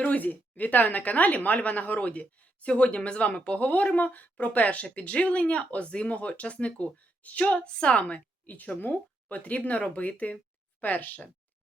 Друзі, вітаю на каналі Мальва на городі. Сьогодні ми з вами поговоримо про перше підживлення озимого часнику. Що саме і чому потрібно робити вперше.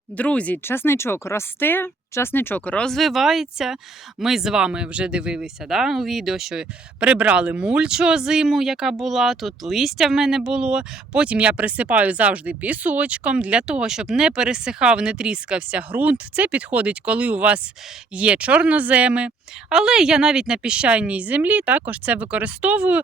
Друзі, часничок росте, часничок розвивається. Ми з вами вже дивилися да, у відео, що прибрали мульчу озиму, яка була тут, листя в мене було. Потім я присипаю завжди пісочком для того, щоб не пересихав, не тріскався ґрунт. Це підходить, коли у вас є чорноземи. Але я навіть на піщаній землі також це використовую.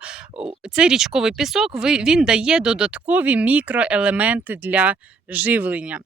Цей річковий пісок він дає додаткові мікроелементи для живлення.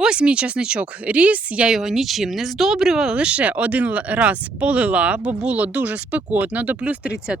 Ось мій часничок ріс, я його нічим не здобрювала, лише один раз полила, бо було дуже спекотно до плюс 30.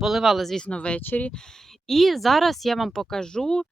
Поливала, звісно, ввечері. І зараз я вам покажу,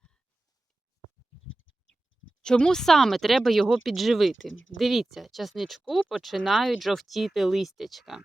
чому саме треба його підживити. Дивіться, часничку починають жовтіти листячка.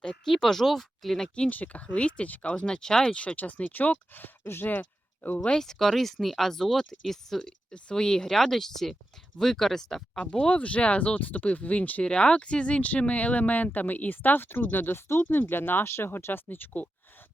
Такі пожовклі на кінчиках листячка означають, що часничок вже весь корисний азот із своєї грядочці використав, або вже азот вступив в інші реакції з іншими елементами і став труднодоступним для нашого часничку.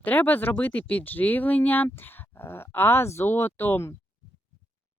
Треба зробити підживлення е, азотом.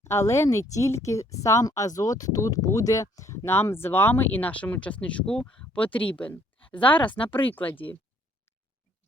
Але не тільки сам азот тут буде нам з вами і нашому часничку потрібен. Зараз, на прикладі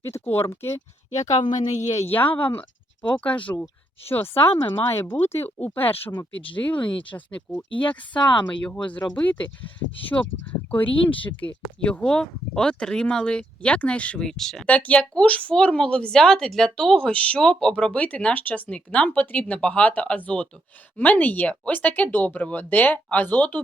підкормки, яка в мене є, я вам покажу, що саме має бути у першому підживленні часнику, і як саме його зробити, щоб корінчики його отримали якнайшвидше. Так яку ж формулу взяти для того, щоб обробити наш часник? Нам потрібно багато азоту. В мене є ось таке добриво, де азоту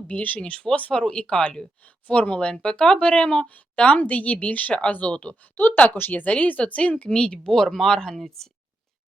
більше, ніж фосфору і калію. Формулу НПК беремо там, де є більше азоту. Тут також є залізо, цинк, мідь, бор, марганець.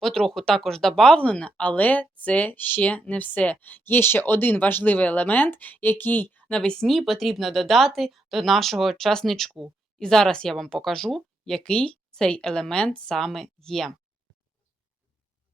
Потроху також додавлено, але це ще не все. Є ще один важливий елемент, який навесні потрібно додати до нашого часничку. І зараз я вам покажу, який цей елемент саме є.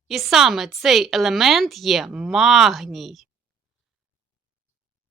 І саме цей елемент є магній.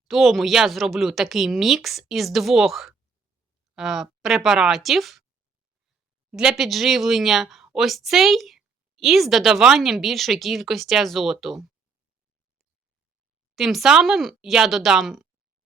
Тому я зроблю такий мікс із двох е, препаратів для підживлення. Ось цей із додаванням більшої кількості азоту. Тим самим я додам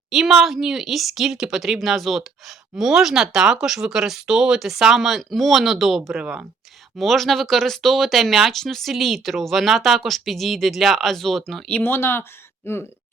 і магнію, і скільки потрібно азоту. Можна також використовувати саме монодобрива. Можна використовувати аміачну селітру, вона також підійде для азотну, і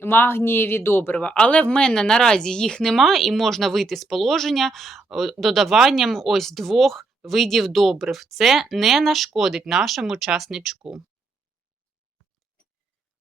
магнієві добрива. Але в мене наразі їх нема, і можна вийти з положення додаванням ось двох видів добрив. Це не нашкодить нашому часничку.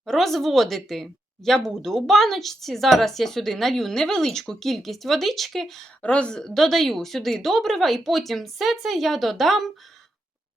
Розводити я буду у баночці. Зараз я сюди налью невеличку кількість водички, роз... додаю сюди добрива, і потім все це я додам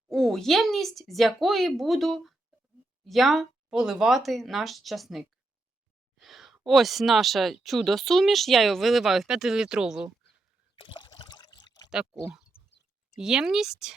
у ємність, з якої буду я поливати наш часник. Ось наша чудо-суміш. Я його виливаю в 5-літрову таку ємність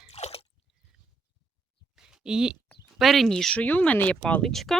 і перемішую. У мене є паличка,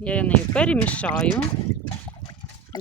я нею перемішаю.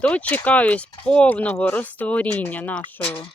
Дочекаюсь повного розтворіння нашого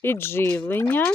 підживлення.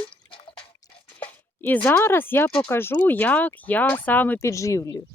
І зараз я покажу, як я саме підживлюю.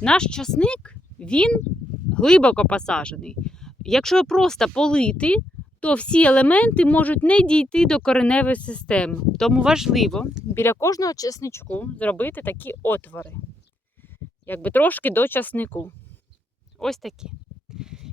Наш часник, він глибоко посаджений. Якщо просто полити, то всі елементи можуть не дійти до кореневої системи. Тому важливо біля кожного часничку зробити такі отвори, якби трошки до часнику. Ось такі.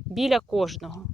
Біля кожного.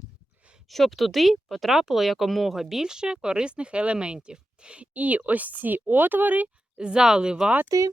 Щоб туди потрапило якомога більше корисних елементів. І ось ці отвори заливати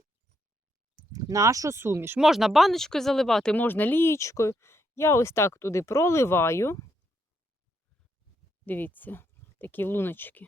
нашу суміш. Можна баночкою заливати, можна лієчкою. Я ось так туди проливаю. Дивіться, такі луночки.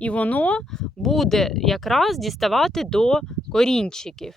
І воно буде якраз діставати до корінчиків.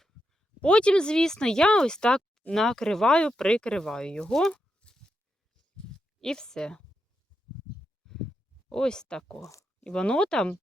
Потім, звісно, я ось так накриваю, прикриваю його. І все. Ось тако. І воно там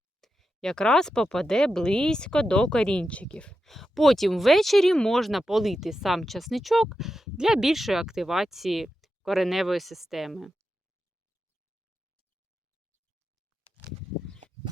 якраз попаде близько до корінчиків. Потім ввечері можна полити сам часничок для більшої активації кореневої системи.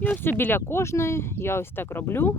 І ось біля кожної я ось так роблю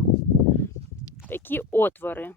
такі отвори.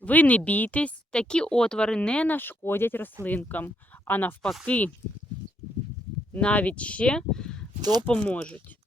Ви не бійтесь, такі отвори не нашкодять рослинкам, а навпаки, навіть ще допоможуть.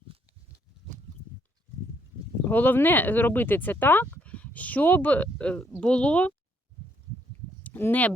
Головне зробити це так, щоб е, було не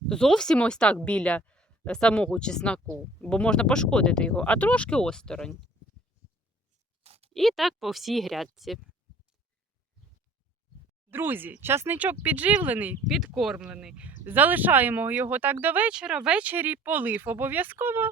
зовсім ось так біля самого чесноку, бо можна пошкодити його, а трошки осторонь. І так по всій грядці. Друзі, часничок підживлений, підкормлений. Залишаємо його так до вечора. Ввечері полив обов'язково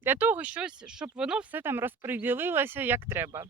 для того, щоб воно все там розподілилося як треба.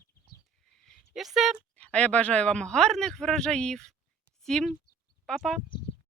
І все. А я бажаю вам гарних врожаїв. Всім па-па!